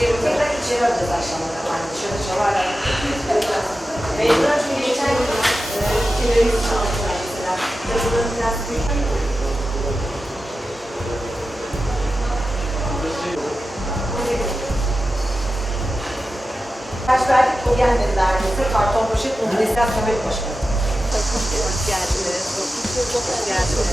içeri alacağız aşağıda. Yani dışarıda çalarlar. Meydan çünkü geçen gün ülkelerimiz. Kaç verdik o gelmedi neredeyse. Karton poşet mobilyasyon Samet Başkanı.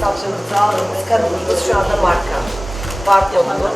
Savcımız, sağlığımız, kadınımız şu anda marka. Var kodlu.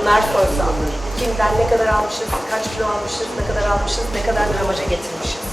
Bunlar soysal. Kimden ne kadar almışız, kaç kilo almışız, ne kadar almışız, ne kadar gramaja getirmişiz.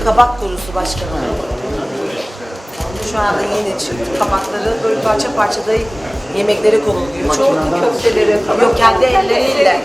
Bu kabak kurusu başkanım. Şu anda yeni çıktı. Kabakları böyle parça parça da yemeklere konuluyor. Çoğu köfteleri, yok kendi elleriyle,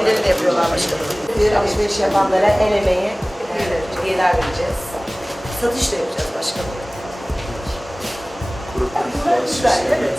elleriyle yapıyorlar başkanım. Bir alışveriş yapanlara el emeği hediyeler vereceğiz. Satış da yapacağız başkanım. Güzel, evet.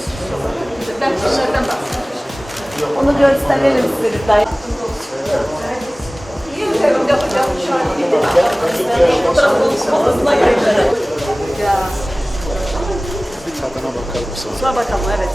Ben bunlardan bahsedeyim. Onu gösterelim size lütfen. Bir tadına mısınız? Şuna bakalım evet.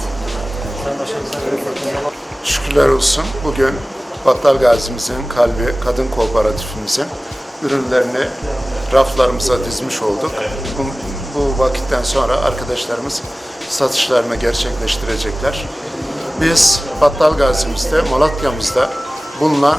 Şükürler olsun. Bugün Battal Gazi'mizin kalbi kadın kooperatifimizin ürünlerini raflarımıza dizmiş olduk. Bu, bu vakitten sonra arkadaşlarımız satışlarını gerçekleştirecekler. Biz Battal Gazi'mizde, Malatya'mızda bulunan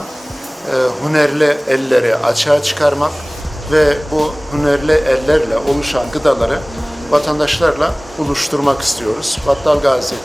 e, hunerli elleri açığa çıkarmak ve bu hunerli ellerle oluşan gıdaları vatandaşlarla buluşturmak istiyoruz. Battal Gazi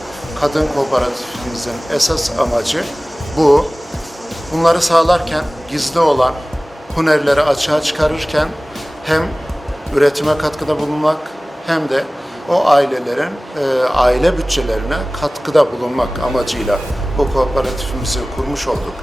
Kadın Kooperatifimizin esas amacı bu. Bunları sağlarken gizli olan hunerleri açığa çıkarırken hem üretime katkıda bulunmak hem de o ailelerin e, aile bütçelerine katkıda bulunmak amacıyla bu kooperatifimizi kurmuş olduk.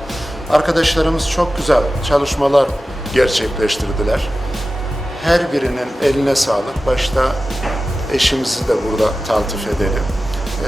Arkadaşlarımız çok güzel çalışmalar gerçekleştirdiler. Her birinin eline sağlık. Başta eşimizi de burada taltif edelim. Ee,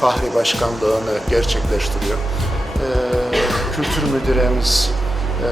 Fahri Başkanlığını gerçekleştiriyor. Ee, Kültür Müdüremiz e,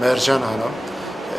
Mercan Hanım,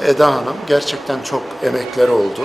Eda Hanım gerçekten çok emekleri oldu.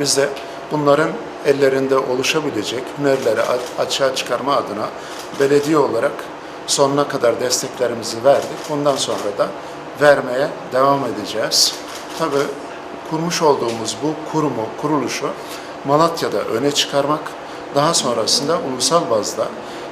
Biz de bunların ellerinde oluşabilecek hünerleri açığa çıkarma adına belediye olarak sonuna kadar desteklerimizi verdik. Bundan sonra da vermeye devam edeceğiz. Tabii kurmuş olduğumuz bu kurumu, kuruluşu Malatya'da öne çıkarmak, daha sonrasında ulusal bazda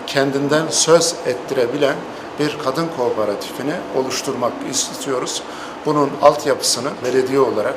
kendinden söz ettirebilen bir kadın kooperatifini oluşturmak istiyoruz. Bunun altyapısını belediye olarak,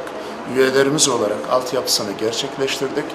üyelerimiz olarak altyapısını gerçekleştirdik.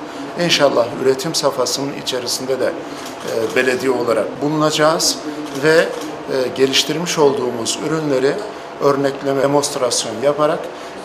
İnşallah üretim safhasının içerisinde de e, belediye olarak bulunacağız ve e, geliştirmiş olduğumuz ürünleri örnekleme, demonstrasyon yaparak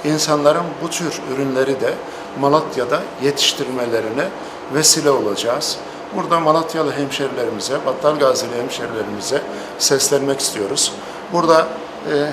insanların bu tür ürünleri de Malatya'da yetiştirmelerine vesile olacağız. Burada Malatyalı hemşerilerimize, Battal Gazili hemşerilerimize seslenmek istiyoruz. Burada e, e,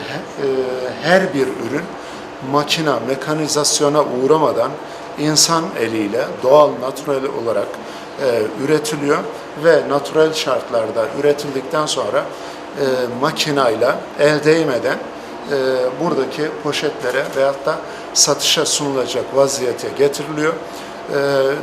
her bir ürün makina, mekanizasyona uğramadan insan eliyle doğal, natural olarak e, üretiliyor ve natural şartlarda üretildikten sonra e, makinayla el değmeden e, buradaki poşetlere veyahut da satışa sunulacak vaziyete getiriliyor. E,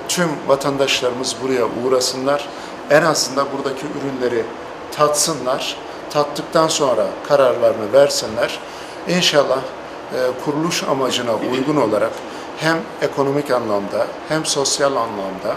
tüm vatandaşlarımız buraya uğrasınlar. En azından buradaki ürünleri tatsınlar. Tattıktan sonra kararlarını versinler. İnşallah e, kuruluş amacına uygun olarak hem ekonomik anlamda hem sosyal anlamda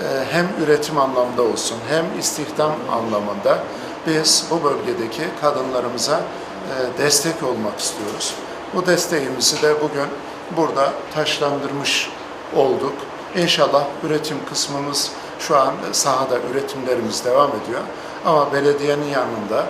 e, hem üretim anlamda olsun hem istihdam anlamında biz bu bölgedeki kadınlarımıza e, destek olmak istiyoruz. Bu desteğimizi de bugün burada taşlandırmış olduk. İnşallah üretim kısmımız şu an sahada üretimlerimiz devam ediyor. Ama belediyenin yanında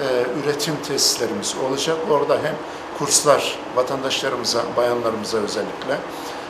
e, üretim tesislerimiz olacak. Orada hem kurslar vatandaşlarımıza, bayanlarımıza özellikle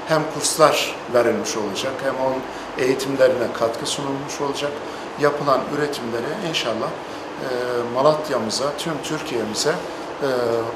hem kurslar verilmiş olacak hem onun eğitimlerine katkı sunulmuş olacak. Yapılan üretimleri inşallah e, Malatya'mıza, tüm Türkiye'mize e,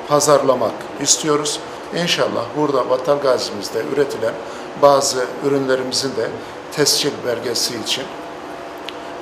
pazarlamak istiyoruz. İnşallah burada Battal Gazi'mizde üretilen bazı ürünlerimizin de tescil belgesi için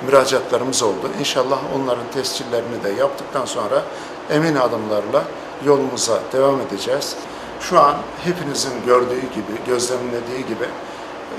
müracaatlarımız oldu. İnşallah onların tescillerini de yaptıktan sonra emin adımlarla yolumuza devam edeceğiz. Şu an hepinizin gördüğü gibi, gözlemlediği gibi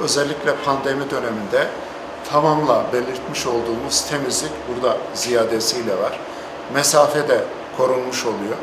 özellikle pandemi döneminde tamamla belirtmiş olduğumuz temizlik burada ziyadesiyle var. Mesafe de korunmuş oluyor.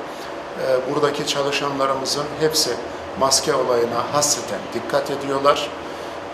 Ee, Buradaki çalışanlarımızın hepsi maske olayına hasreten dikkat ediyorlar.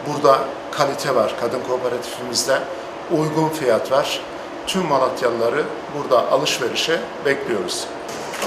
Burada kalite var kadın kooperatifimizde. Uygun fiyat var. Tüm Malatyalıları burada alışverişe bekliyoruz.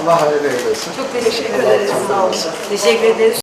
Allah hayırlı eylesin. Çok teşekkür ederiz. Sağ olun. Teşekkür ederiz.